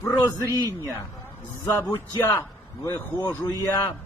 прозріння, забуття виходжу я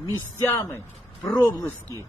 місцями проблиски,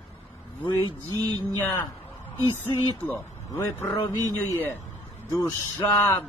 видіння і світло випромінює душа.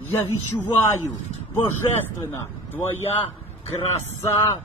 Я відчуваю божественна твоя краса.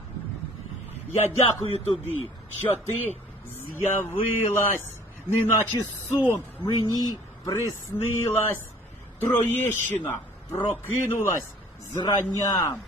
Я дякую тобі, що ти з'явилась, неначе сон мені приснилась. Троєщина прокинулась зрання,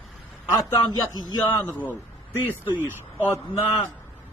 а там, як янгол, ти стоїш одна,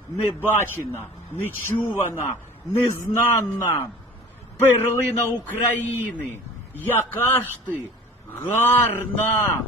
небачена, нечувана, незнанна, перлина України. Яка ж ти гарна!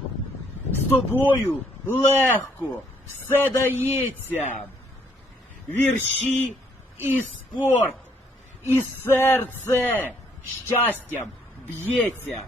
З тобою легко все дається. Вірші і спорт, і серце щастям б'ється.